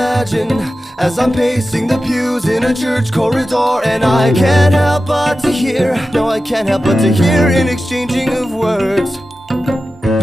as I'm pacing the pews in a church corridor, and I can't help but to hear, no, I can't help but to hear an exchanging of words.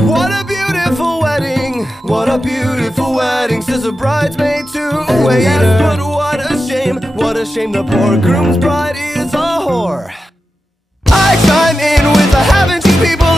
What a beautiful wedding, what a beautiful wedding, says a bridesmaid to a waiter. Yes, but what a shame, what a shame, the poor groom's bride is a whore. I chime in with a haven't you people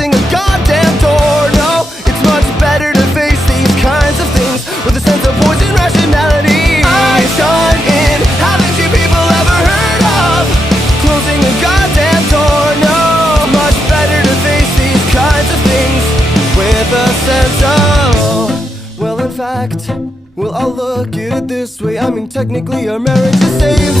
this way. I mean, technically, our marriage is saved.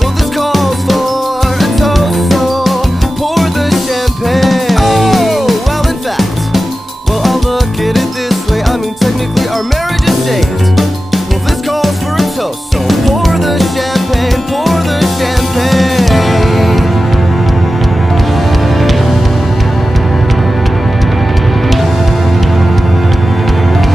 Well, this calls for a toast, so pour the champagne. Oh, well, in fact, well, I'll look at it this way. I mean, technically, our marriage is saved.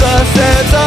With a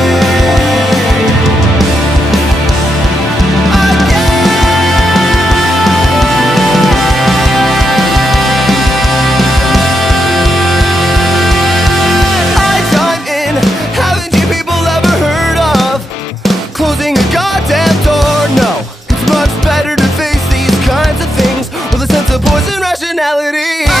poison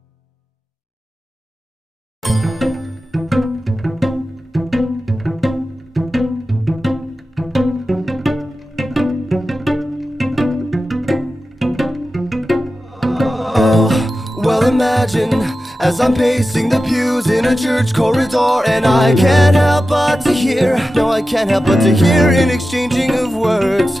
imagine as I'm pacing the pews in a church corridor, and I can't help but to hear, no, I can't help but to hear an exchanging of words.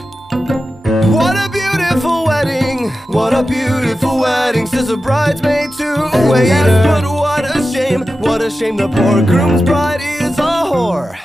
What a beautiful wedding, what a beautiful wedding, says a bridesmaid to a waiter. Yes, but what a shame, what a shame, the poor groom's bride is a whore.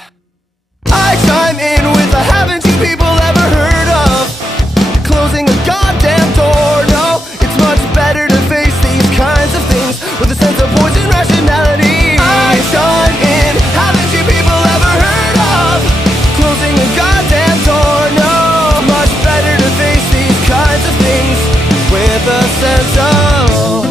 I chime in with a haven't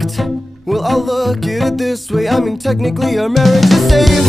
fact, well, I'll look at it this way. I mean, technically, our marriage is saved.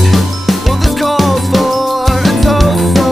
Well, this calls for a toast,